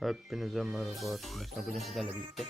Hepinize merhaba arkadaşlar. Bugün sizlerle birlikte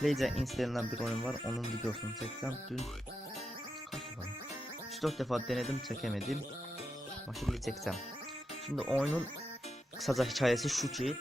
Play'de instalenen bir oyun var. Onun videosunu çekeceğim. Dün kaç defa? 3-4 defa denedim çekemedim. Ama şimdi çekeceğim. Şimdi oyunun kısaca hikayesi şu ki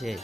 şey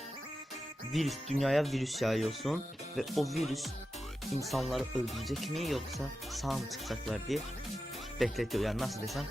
virüs dünyaya virüs yayıyorsun ve o virüs insanları öldürecek mi yoksa sağ mı çıkacaklar diye bekletiyor. Yani nasıl desem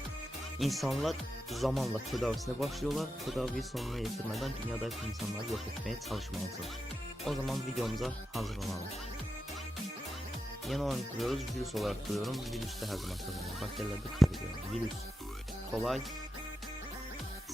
İnsanlar zamanla tedavisine başlıyorlar. Tedaviyi sonuna getirmeden dünyadaki insanları yok etmeye çalışmalısın. O zaman videomuza hazır olalım. Yeni oyun kuruyoruz. Virüs olarak kuruyorum. Virüs de her zaman kazanıyor. Bakterilerde kaybediyorum. Virüs. Kolay.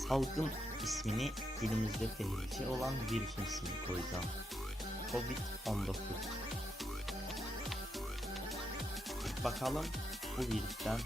Salgın ismini dilimizde tehlikeli olan virüsün ismini koyacağım. Covid-19. Bakalım bu virüsten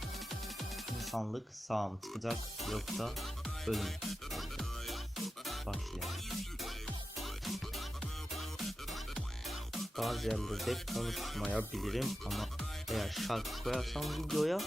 insanlık sağ mı çıkacak yoksa ölüm mü? Başlayalım. Bazı yerlerde konuşmayabilirim ama eğer şarkı koyarsam videoya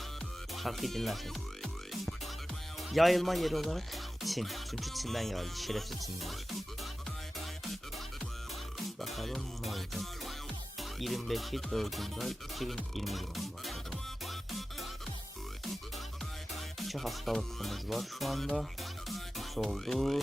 şarkıyı dinlersiniz. Yayılma yeri olarak Çin. Çünkü Çin'den yayıldı. Şerefsiz Çinliler. Bakalım ne olacak. 25'i 4'ünde 2020 yılında başladı. İki hastalıkımız var şu anda. Üç oldu.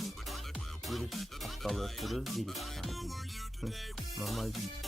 Virüs hastalığı türü virüs yani. Normal virüs.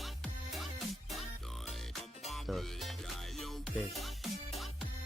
4 5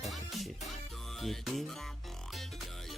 6 kişi 7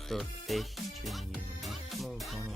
4 5 2020 ne oldu onu?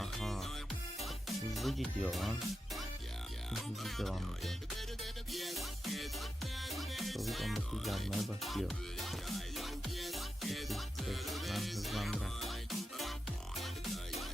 Aha hızlı gidiyor lan hızlı devam ediyor Covid-19 gelmeye başlıyor 8 5 lan hızlandır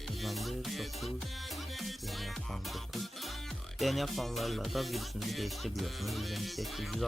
Hızlandır 9 DNA puan 9 DNA puanlarıyla da virüsünüzü değiştirebiliyorsunuz. 158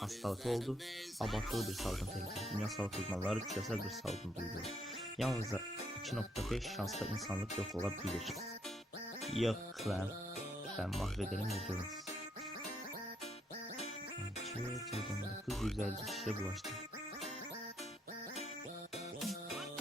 hastalık oldu. Abartılı bir salgın tehlikesi. Dünya Sağlık uzmanları küresel bir salgın duyuruyor. Yalnızca 2.5 şansla insanlık yok olabilir. Yok lan. Ben mahvederim videoyu. Sanki 950 kişiye bulaştı.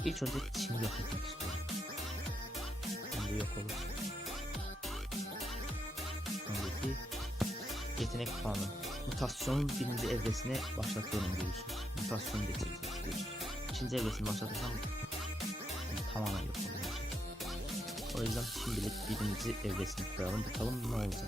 İlk önce Çin'i yok etmek istiyorum. Şimdi yok olur. Sonraki yetenek puanı. Mutasyonun birinci evresine başlatıyorum virüsü. Mutasyon getirecek virüs. İkinci evresini başlatırsam tamamen yok oluyor. O yüzden şimdilik birinci evresini koyalım bakalım ne olacak.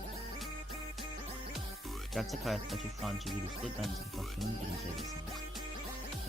Gerçek hayattaki şu anki virüste bence mutasyonun birinci evresinde.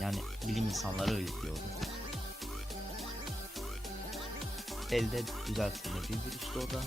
Yani bilim insanları öyle diyordu. elde düzeltilme bir virüs de o da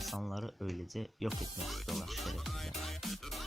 insanları öylece yok etmek istiyorlar şerefsizler.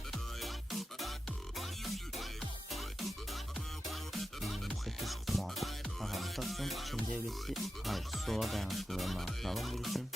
Mutasyon ikinci evresi hayır soğuğa dayanıklılığını artıralım virüsün.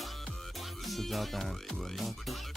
Sıcağa dayanıklılığını artır.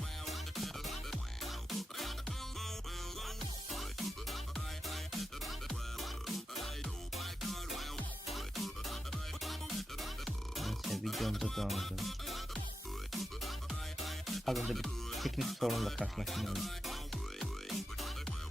Neyse videomuza devam edelim. Az önce bir teknik sorunla karşılaştım.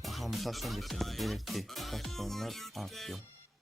Aha mutasyon getirdi. Belirtti. Mutasyonlar artıyor.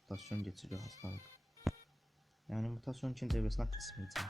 Mutasyon getiriyor hastalık. Yani mutasyon için devresine kısmayacağım.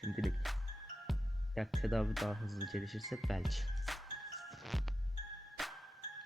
Şimdilik. Ya tedavi daha hızlı gelişirse belki.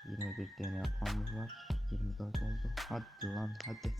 21 DNA puanımız var. 24 oldu. Hadi lan hadi.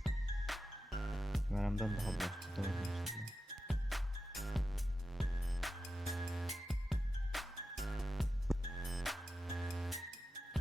Veremden daha bulaştı. Doğru.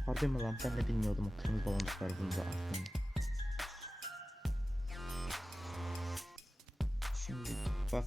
Harbi mi lan? Ben de bilmiyordum o kırmızı baloncuklar bunda aslında.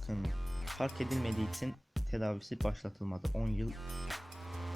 Bakın fark edilmediği için tedavisi başlatılmadı. 10 yıl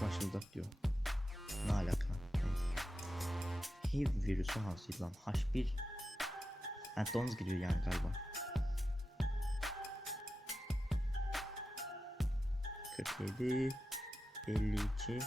başladık diyor. Ne alaka? HIV virüsü hasıl lan. H1 Ha domuz giriyor yani galiba. 47 52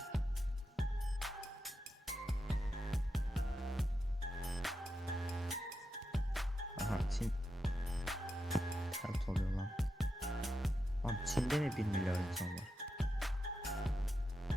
Çin'de mi 1 milyar insan var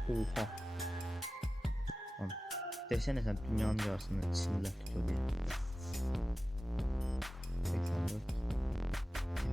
Oha Lan Desene sen dünyanın yarısını sinirler tutuyor diye. 84.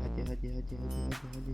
Hadi hadi hadi hadi hadi hadi hadi.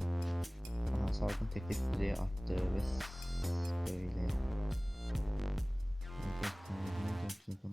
Aha salgın teklif düzeyi arttı ve böyle.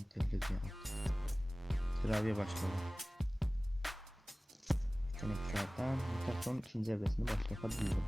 Teklif düzeyi arttı. Tedaviye başladı. Yeteneklerden mutasyonun ikinci evresini başlatabildim.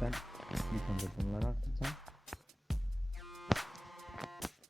Ben ilk önce bunları arttıracağım.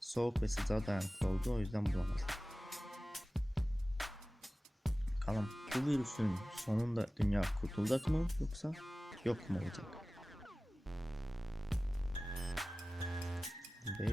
Soğuk ve sıcağa dayanıklı oldu o yüzden bulamadım. Bakalım bu virüsün sonunda dünya kurtulacak mı yoksa yok mu olacak? 5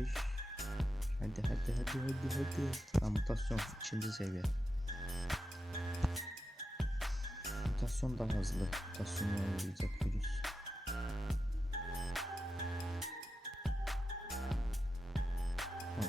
Hadi hadi hadi hadi hadi. Ha, mutasyon ikinci seviye. Mutasyon daha hızlı. Mutasyonu yollayacak virüs.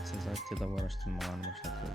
Sezartya da bu araştırmalarını başlatıyor.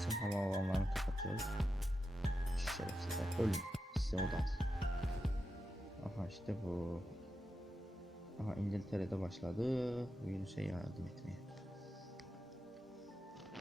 Tüm hava alanlarını kapatıyoruz. Şerefsizler ölün. Size o da az. Aha işte bu. Aha İngiltere'de başladı. Virüse yardım etmeye.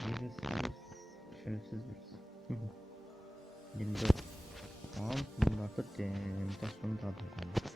Virüs, virüs. Şerefsiz virüs. 24. Artık e, mutasyonu daha da önemli.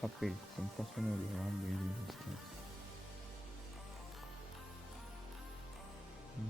Hap belirtisi mutasyon oluyor lan gibi. Hmm.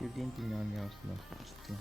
Bildiğin dünyanın yarısından çıktı.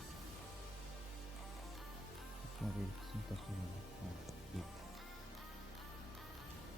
Hap belirtisi mutasyon oluyor. Ha, iyi.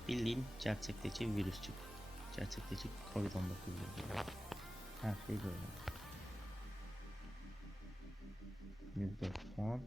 Bildiğin gerçekleşik virüs çıktı. Gerçekleşik Covid-19 virüsü. Her şey böyle. 104 puan.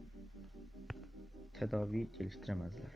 Tedavi geliştiremezler.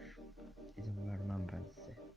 İzin vermem ben size.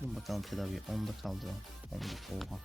Bulun bakalım tedavi. 10'da kaldı lan. 10'da. Oha.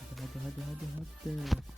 Hadi hadi hadi hadi hadi.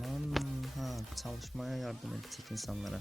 Lan ha çalışmaya yardım edecek insanlara.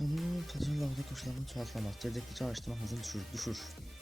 Onun kadın lavda koşularını çoğaltamaz. Gelecekte araştırma hızını düşür, düşür.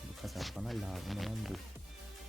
Bu kadar bana lazım olan bu.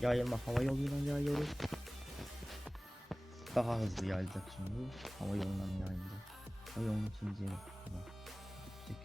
Yayılma hava yoluyla yayıyoruz. Daha hızlı yayılacak şimdi. Hava yolundan yayıldı. Hava yolunun ikinci yeri.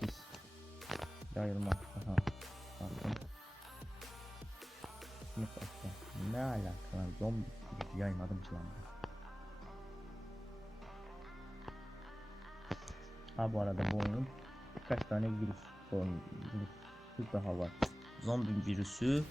8 Yayılma. Aha. Bakın. Atma. Ne alaka lan? Zombi yaymadım ki lan. Ha bu arada bu oyunun birkaç tane virüs sorun virüsü daha var. Zombi virüsü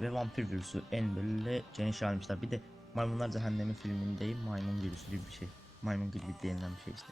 ve vampir virüsü en böyle geniş almışlar. Bir de Maymunlar Cehennemi filmindeyim maymun virüsü gibi bir şey. Maymun gibi denilen bir şey işte.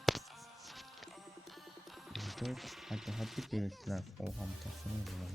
Evet, hadi hadi belirtiler. Oha mutasyon oluyor.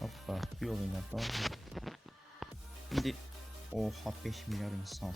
Hoppa bir oyuna tamam? Şimdi oha 5 milyar insan.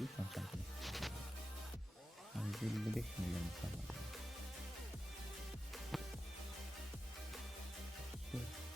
Lütfen çarpın. 155 milyon insan var.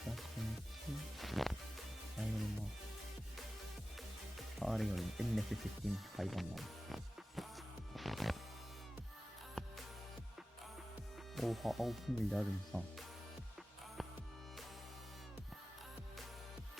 Gaz koneksi, ayrılma. Arıyorum. En nefret ettiğim hayvanlar. Oha 6 milyar insan.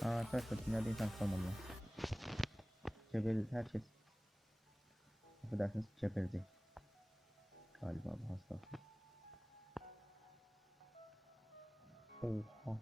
Aa arkadaşlar dünyada insan kalmadı lan. Cebeliz her şey. Affedersiniz cebeldi. Galiba bu hastası. Oha.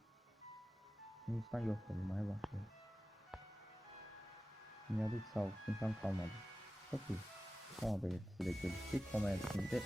İnsan yok olmaya başlıyor. Dünyada hiç sağlıklı insan kalmadı. Çok iyi. Koma belirtisi de gelişti. Koma etkisinde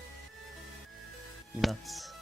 ilaç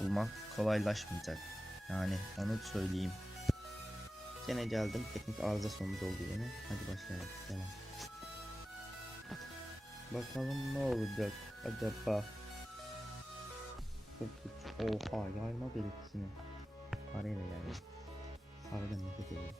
bulmak kolaylaşmayacak. Yani onu söyleyeyim. Gene geldim. Teknik arıza sonucu oldu yine. Hadi başlayalım. Devam. Bakalım ne olacak acaba. Oha yayma belirtisini. Parayla yani. Sarıdan nefret ediyorum.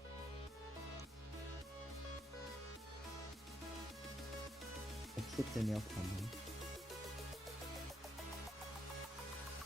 Accept mi yapmam bunu.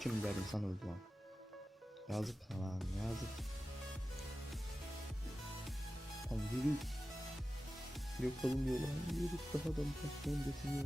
2 milyar insan öldü lan. Yazık lan yazık. Lan virüs. Yok olmuyor lan virüs daha da mutasyon getiriyor.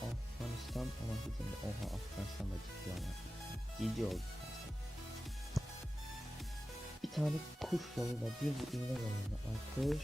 Afganistan ama de oha Afganistan'da ciddi ama ciddi oldu. Bir tane kuş yoluyla bir bu iğne yoluyla arkadaş.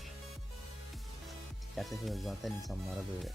Gerçekten zaten insanlara böyle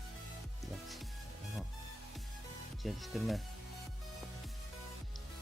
oha geliştirme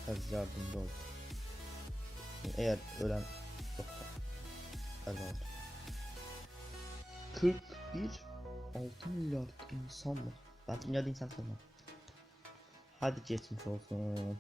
az yardımcı oldu. Eğer ölen yoksa galiba oldu. 41 6 milyar insan var. Ben dünyada insan sanmam. Hadi geçmiş olsun.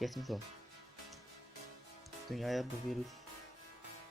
Geçmiş olsun. Dünyaya bu virüs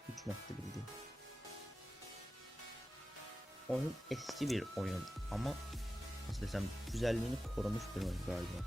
hükmetti bildiğin. Oyun eski bir oyun ama nasıl desem güzelliğini korumuş bir oyun galiba.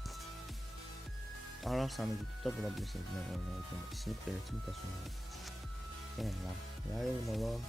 Ararsanız YouTube'da bulabilirsiniz ne oyun olduğunu. İsmi belirtim taşınıyor. Gelin lan. Yayılma lan.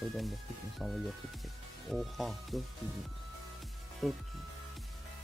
Soydan bakıp insanları yok edecek. Oha 400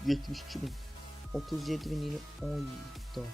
472 bin. 37 bin yine oyda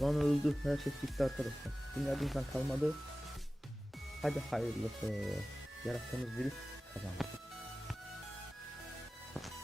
Lan öldü. Her şey gitti arkadaşlar. Dünyada insan kalmadı. Hadi hayırlısı. Yarattığımız virüs kazandı.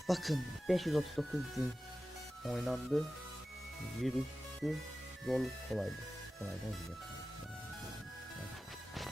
Bakın 539 gün oynandı. Virüsü zorluk kolaydı Kolaydı olacak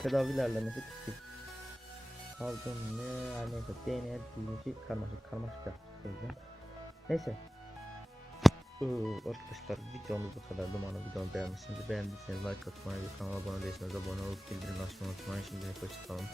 Tedavilerle mesela Salgın ne her neyse DNA bilgisi karmaşık karmaşık yaptık Neyse. Ee, Arkadaşlar videomuz bu kadar. Umarım videomu beğenmişsiniz beğendiyseniz like atmayı kanala abone değilseniz abone olup bildirim açmayı unutmayın. Şimdilik hoşçakalın.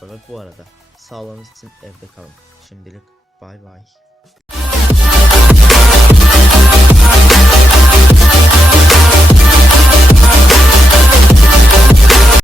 Fakat bu arada sağlığınız için evde kalın. Şimdilik bay bay